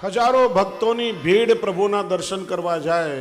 હજારો ભક્તોની ભીડ પ્રભુના દર્શન કરવા જાય,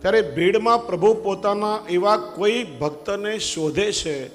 ત્યારે ભીડમાં પ્રભુ પોતાના એવા કોઈ ભક્તને શોધે છે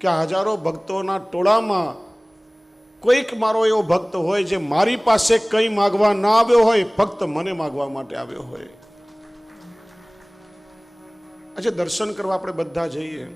કે હજારો ભક્તોના ટોળામાં કોઈક મારો એવો ભક્ત હોય જે મારી પાસે કંઈ માગવા ના આવ્યો હોય ફક્ત મને માગવા માટે આવ્યો હોય. આજે દર્શન કરવા આપણે બધા જઈએ.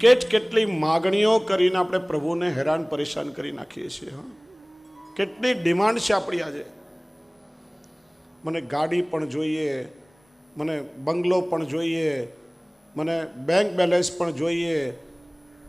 કેટ કેટલી માગણીઓ કરીને આપણે પ્રભુને હેરાન પરેશાન કરી નાખીએ છીએ, હા. કેટલી ડિમાન્ડ છે આપણી આજે. મને ગાડી પણ જોઈએ, મને બંગલો પણ જોઈએ, મને બેંક બેલેન્સ પણ જોઈએ,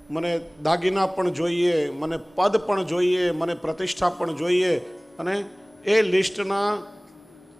મને દાગીના પણ જોઈએ, મને પદ પણ જોઈએ, મને પ્રતિષ્ઠા પણ જોઈએ. અને એ લિસ્ટના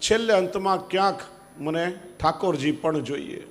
છેલ્લે અંતમાં ક્યાંક મને ઠાકોરજી પણ જોઈએ.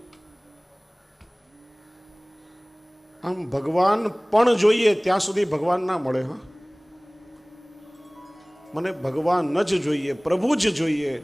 આમ ભગવાન પણ જોઈએ ત્યાં સુધી ભગવાન ના મળે, હા? મને ભગવાન જ જોઈએ, પ્રભુ જ જોઈએ,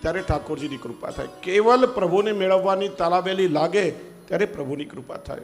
ત્યારે ઠાકોરજીની કૃપા થાય. કેવલ પ્રભુને મેળવવાની તાલાવેલી લાગે, ત્યારે પ્રભુની કૃપા થાય.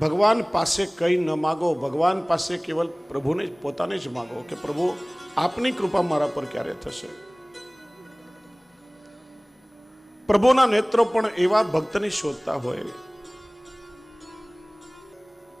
ભગવાન પાસે કંઈ ન માગો, ભગવાન પાસે કેવલ પ્રભુને પોતાને જ માગો કે પ્રભુ આપની કૃપા મારા પર ક્યારે થશે? પ્રભુના નેત્રો પણ એવા ભક્તને શોધતા હોય.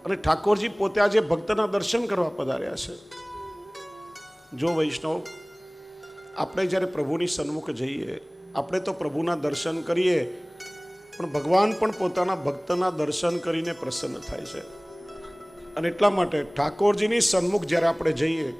અને ઠાકોરજી પોતે આજે ભક્તના દર્શન કરવા પધાર્યા છે. જો વૈષ્ણવ, આપણે જ્યારે પ્રભુની સન્મુખ જઈએ, આપણે તો પ્રભુના દર્શન કરીએ, પણ ભગવાન પણ પોતાના ભક્તના દર્શન કરીને પ્રસન્ન થાય છે. અને એટલા માટે ઠાકોરજીની સન્મુખ જ્યારે આપણે જઈએ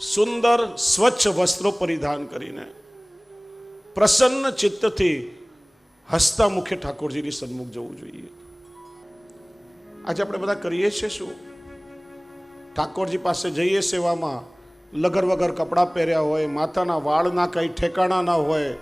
સુંદર સ્વચ્છ વસ્ત્રો પરિધાન કરીને પ્રસન્ન ચિત્તથી હસતા મુખે ઠાકોરજીની સન્મુખ જવું જોઈએ. આજે આપણે બધા કરીએ છીએ શું? ઠાકોરજી પાસે જઈએ સેવામાં, લગર વગર કપડાં પહેર્યા હોય, માથાના વાળના કંઈ ઠેકાણા ના હોય,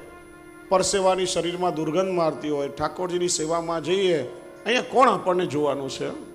પરસેવાની શરીરમાં દુર્ગંધ મારતી હોય, ઠાકોરજીની સેવામાં જઈએ, અહીંયા કોણ આપણને જોવાનું છે?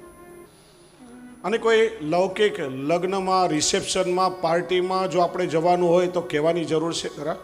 અને કોઈ લૌકિક લગ્નમાં, રિસેપ્શનમાં, પાર્ટીમાં જો આપણે જવાનું હોય તો કહેવાની જરૂર છે ખરા?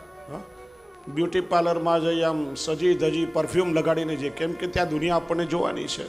બ્યુટી પાર્લરમાં જઈ આમ સજી ધજી પરફ્યુમ લગાડીને જઈએ. કેમ કે ત્યાં દુનિયા આપણને જોવાની છે.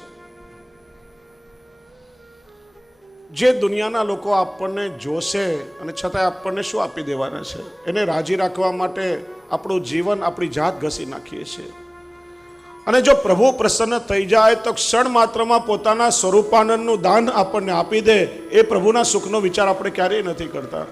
જે દુનિયાના લોકો આપણને જોશે અને છતાંય આપણને શું આપી દેવાના છે? એને રાજી રાખવા માટે આપણું જીવન, આપણી જાત ઘસી નાખીએ છીએ. અને જો પ્રભુ પ્રસન્ન થઈ જાય તો ક્ષણ માત્રમાં પોતાના સ્વરૂપાનંદનું દાન આપણને આપી દે. એ પ્રભુના સુખનો વિચાર આપણે ક્યારેય નથી કરતા.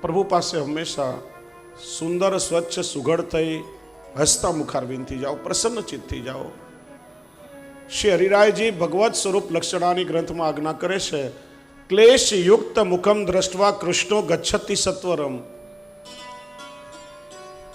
પ્રભુ પાસે હંમેશા સુંદર, સ્વચ્છ, સુઘડ થઈ હસતા મુખારવિંદથી જાઓ, પ્રસન્ન ચિત્તથી જાઓ. શ્રી હરિરાયજી ભગવત સ્વરૂપ લક્ષણાની ગ્રંથમાં આજ્ઞા કરે છે ક્લેશ યુક્ત મુખમ દ્રષ્ટવા કૃષ્ણો ગચ્છતિ સત્વરમ.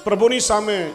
પ્રભુની સામે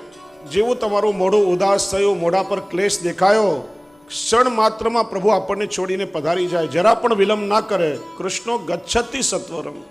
જેવું તમારું મોઢું ઉદાસ થયું, મોઢા પર ક્લેશ દેખાયો, ક્ષણ માત્રમાં પ્રભુ આપણને છોડીને પધારી જાય. જરા પણ વિલંબ ના કરે. કૃષ્ણો ગચ્છતી સત્વરમ.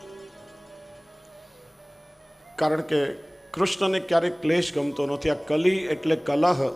કારણ કે કૃષ્ણને ક્યારેક ક્લેશ ગમતો નથી. આ કલી એટલે કલહ.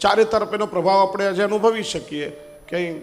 ચારે તરફ એનો પ્રભાવ આપણે આજે અનુભવી શકીએ. ક્યાંય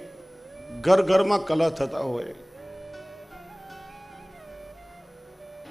ઘર ઘરમાં કલહ થતા હોય.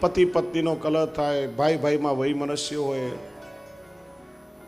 પતિ પત્નીનો કલહ થાય, ભાઈ ભાઈમાં વૈમનસ્ય હોય,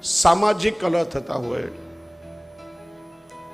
સામાજિક કલહ થતા હોય,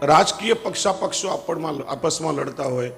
રાજકીય પક્ષાપક્ષો આપણમાં આપસમાં લડતા હોય,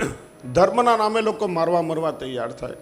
ધર્મના નામે લોકો મારવા મરવા તૈયાર થાય.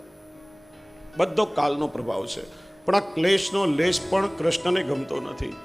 બધો કાલનો પ્રભાવ છે. પણ આ ક્લેશનો લેશ પણ કૃષ્ણને ગમતો નથી.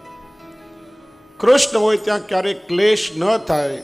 કૃષ્ણ હોય ત્યાં ક્યારેય ક્લેશ ન થાય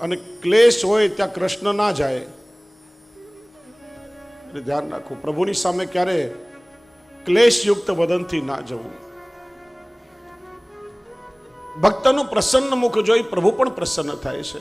અને ક્લેશ હોય ત્યાં કૃષ્ણ ના જાય. એટલે ધ્યાન રાખવું. પ્રભુની સામે ક્યારે ક્લેશયુક્ત વદનથી ના જવું. ભક્તનું પ્રસન્ન મુખ જોઈ પ્રભુ પણ પ્રસન્ન થાય છે.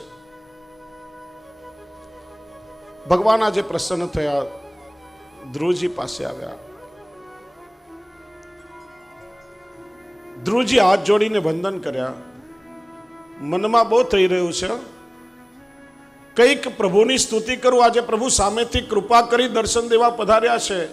ભગવાન આજે પ્રસન્ન થયા. ધ્રુવજી પાસે આવ્યા. ધ્રુવજી હાથ જોડીને વંદન કર્યા. મનમાં બહુ થઈ રહ્યું છે. કંઈક પ્રભુની સ્તુતિ કરું, આજે પ્રભુ સામેથી કૃપા કરી દર્શન દેવા પધાર્યા છે.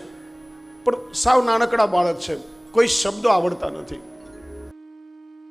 પણ સાવ નાનકડા બાળક છે. કોઈ શબ્દો આવડતા નથી.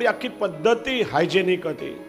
આખી પદ્ધતિ હાઇજેનિક હતી.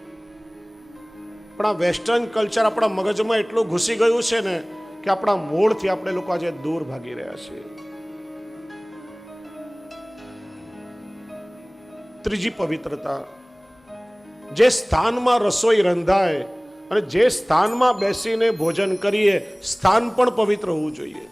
પણ આ વેસ્ટર્ન કલ્ચર આપણા મગજમાં એટલું ઘૂસી ગયું છે ને કે આપણા મૂળથી આપણે લોકો આજે દૂર ભાગી રહ્યા છીએ. ત્રીજી પવિત્રતા. જે સ્થાનમાં રસોઈ રંધાય અને જે સ્થાનમાં બેસીને ભોજન કરીએ, સ્થાન પણ પવિત્ર હોવું જોઈએ.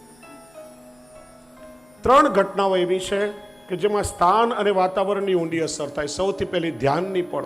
ત્રણ ઘટનાઓ એવી છે કે જેમાં સ્થાન અને વાતાવરણની ઊંડી અસર થાય. સૌથી પહેલી ધ્યાનની પણ.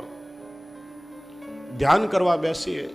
ધ્યાન કરવા બેસીએ.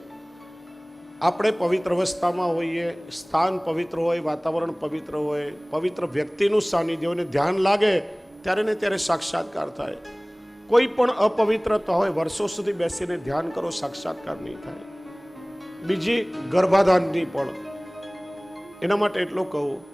આપણે પવિત્ર અવસ્થામાં હોઈએ, સ્થાન પવિત્ર હોય, વાતાવરણ પવિત્ર હોય, પવિત્ર વ્યક્તિનું સાનિધ્ય હોય ધ્યાન લાગે, ત્યારે ને ત્યારે સાક્ષાત્કાર થાય. કોઈ પણ અપવિત્રતા હોય, વર્ષો સુધી બેસીને ધ્યાન કરો, સાક્ષાત્કાર નહીં થાય. બીજી ગર્ભાધાનની પણ. એના માટે એટલું કહું,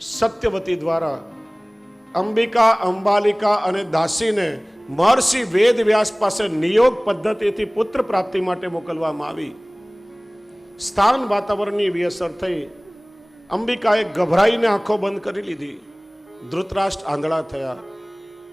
સત્યવતી દ્વારા અંબિકા, અંબાલિકા અને દાસીને મહર્ષિ વેદ વ્યાસ પાસે નિયોગ પદ્ધતિથી પુત્ર પ્રાપ્તિ માટે મોકલવામાં આવી. સ્થાન વાતાવરણની વ્યસર થઈ અંબિકાએ ગભરાઈને આંખો બંધ કરી લીધી. ધૃતરાષ્ટ્ર આંધળા થયા.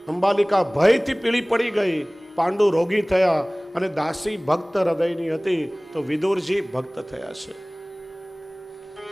અંબાલિકા ભયથી પીળી પડી ગઈ. પાંડુ રોગી થયા. અને દાસી ભક્ત હૃદયની હતી તો વિદુરજી ભક્ત થયા છે.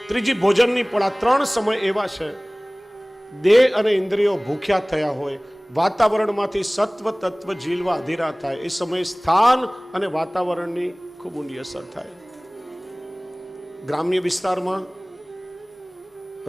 ત્રીજી ભોજનની પણ આ ત્રણ સમય એવા છે. દેહ અને ઇન્દ્રિયો ભૂખ્યા થયા હોય, વાતાવરણમાંથી સત્વ તત્વ જીલવા અધીરા થાય, એ સમયે સ્થાન અને વાતાવરણની ખૂબ ઊંડી અસર થાય. ગ્રામ્ય વિસ્તારમાં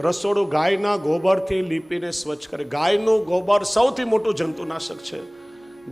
રસોડું ગાયના ગોબરથી લીપીને સ્વચ્છ કરે. ગાયનું ગોબર સૌથી મોટું જંતુનાશક છે.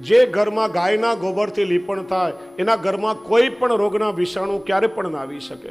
જે ઘરમાં ગાયના ગોબરથી લીપણ થાય, એના ઘરમાં કોઈ પણ રોગના વિષાણુ ક્યારે પણ ના આવી શકે.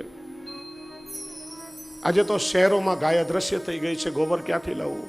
આજે તો શહેરોમાં ગાય અદ્રશ્ય થઈ ગઈ છે, ગોબર ક્યાંથી લાવવું?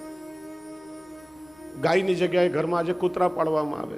ગાયની જગ્યાએ ઘરમાં આજે કૂતરા પાડવામાં આવે.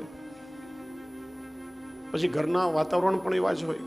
પછી ઘરના વાતાવરણ પણ એવા જ હોય.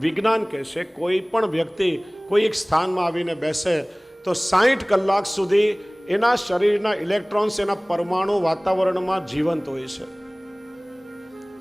વિજ્ઞાન કહેશે કોઈ પણ વ્યક્તિ કોઈ એક સ્થાનમાં આવીને બેસે, તો સાહીઠ કલાક સુધી એના શરીરના ઇલેક્ટ્રોન્સ એના પરમાણુ વાતાવરણમાં જીવંત હોય છે.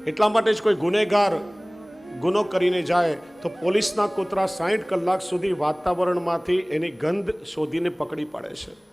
એટલા માટે જ કોઈ ગુનેગાર ગુનો કરીને જાય તો પોલીસના કૂતરા સાહીઠ કલાક સુધી વાતાવરણમાંથી એની ગંધ શોધીને પકડી પાડે છે.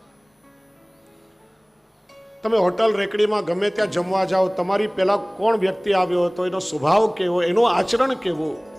તમે હોટલ રેકડીમાં ગમે ત્યાં જમવા જાઓ, તમારી પહેલાં કોણ વ્યક્તિ આવ્યો હતો, એનો સ્વભાવ કેવો, એનું આચરણ કેવું?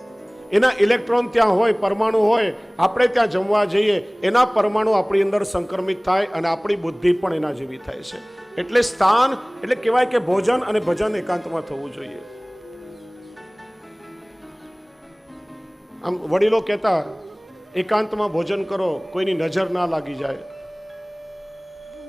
એના ઇલેક્ટ્રોન ત્યાં હોય, પરમાણુ હોય, આપણે ત્યાં જમવા જઈએ, એના પરમાણુ આપણી અંદર સંક્રમિત થાય અને આપણી બુદ્ધિ પણ એના જેવી થાય છે. એટલે સ્થાન, એટલે કહેવાય કે ભોજન અને ભજન એકાંતમાં થવું જોઈએ. આમ વડીલો કહેતા, એકાંતમાં ભોજન કરો, કોઈની નજર ના લાગી જાય.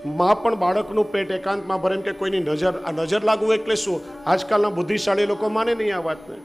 માં પણ બાળકનું પેટ એકાંતમાં ભરે કે કોઈની નજર, આ નજર લાગવું એટલે શું? આજકાલના બુદ્ધિશાળી લોકો માને નહીં આ વાતને.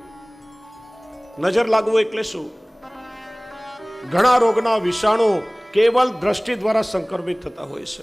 નજર લાગવું એટલે શું? ઘણા રોગના વિષાણુ કેવલ દ્રષ્ટિ દ્વારા સંક્રમિત થતા હોય છે.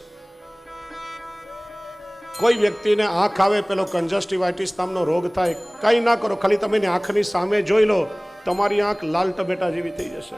કોઈ વ્યક્તિને આંખ આવે, પેલો કંજસ્ટિવાઇટિસ નામનો રોગ થાય, કંઈ ના કરો, ખાલી તમે આંખની સામે જોઈ લો, તમારી આંખ લાલ ટમેટા જેવી થઈ જશે.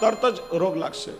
તરત જ રોગ લાગશે.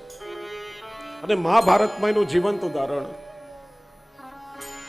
અને મહાભારતમાં એનું જીવંત ઉદાહરણ.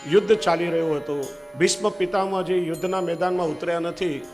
યુદ્ધ ચાલી રહ્યું હતું. ભીષ્મ પિતામાં જે યુદ્ધના મેદાનમાં ઉતર્યા નથી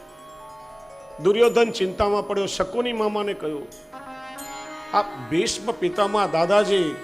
દુર્યોધન ચિંતામાં પડ્યો. શકુની મામાને કહ્યું, આ ભીષ્મ પિતામાં દાદાજી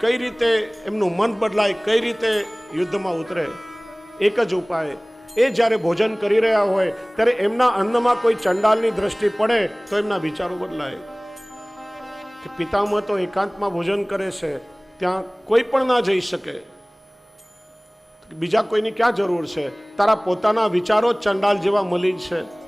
કઈ રીતે એમનું મન બદલાય, કઈ રીતે યુદ્ધમાં ઉતરે? એક જ ઉપાય, એ જ્યારે ભોજન કરી રહ્યા હોય, ત્યારે એમના અન્નમાં કોઈ ચંડાલની દ્રષ્ટિ પડે તો એમના વિચારો બદલાય. કે પિતામહ તો એકાંતમાં ભોજન કરે છે, ત્યાં કોઈ પણ ના જઈ શકે. બીજા કોઈની ક્યાં જરૂર છે? તારા પોતાના વિચારો ચંડાલ જેવા મલિન છે.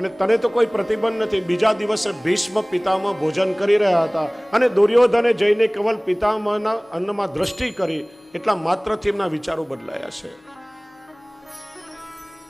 અને તને તો કોઈ પ્રતિબંધ નથી. બીજા દિવસે ભીષ્મ પિતામાં ભોજન કરી રહ્યા હતા અને દુર્યોધને જઈને કેવલ પિતામાના અન્નમાં દ્રષ્ટિ કરી એટલા માત્રથી એમના વિચારો બદલાયા છે.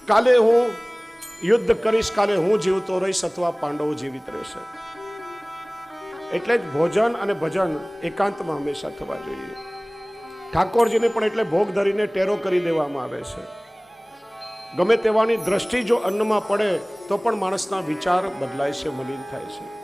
કાલે હું યુદ્ધ કરીશ, કાલે હું જીવતો રહીશ અથવા પાંડવો જીવિત રહેશે. એટલે જ ભોજન અને ભજન એકાંતમાં હંમેશા થવા જોઈએ. ઠાકોરજીને પણ એટલે ભોગ ધરીને ટેરો કરી દેવામાં આવે છે. ગમે તેવાની દ્રષ્ટિ જો અન્નમાં પડે, તો પણ માણસના વિચાર બદલાય છે, મલિન થાય છે.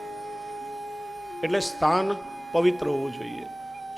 એટલે સ્થાન પવિત્ર હોવું જોઈએ.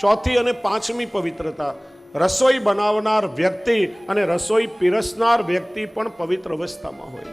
ચોથી અને પાંચમી પવિત્રતા, રસોઈ બનાવનાર વ્યક્તિ અને રસોઈ પીરસનાર વ્યક્તિ પણ પવિત્ર અવસ્થામાં હોય.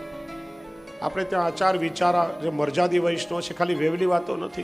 આપણે ત્યાં આચાર વિચારા, જે મરજાદી વૈષ્ણવ છે, ખાલી વેવલી વાતો નથી.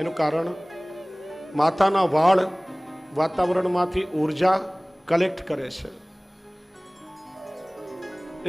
એનું કારણ, માથાના વાળ વાતાવરણમાંથી ઊર્જા કલેક્ટ કરે છે.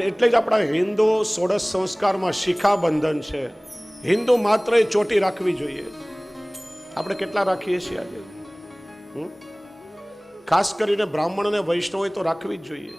એટલે જ આપણા હિન્દુ સોળસ સંસ્કારમાં શિખાબંધન છે. હિન્દુ માત્ર એ ચોટી રાખવી જોઈએ. આપણે કેટલા રાખીએ છીએ આજે? ખાસ કરીને બ્રાહ્મણ અને વૈષ્ણવ હોય તો રાખવી જ જોઈએ.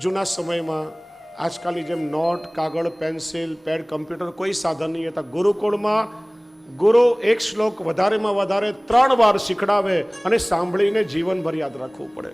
જૂના સમયમાં આજકાલની જેમ નોટ, કાગળ, પેન્સિલ, પેડ, કમ્પ્યુટર કોઈ સાધન નહીં હતા. ગુરુકુળમાં ગુરુ એક શ્લોક વધારેમાં વધારે ત્રણ વાર શીખડાવે અને સાંભળીને જીવનભર યાદ રાખવું પડે.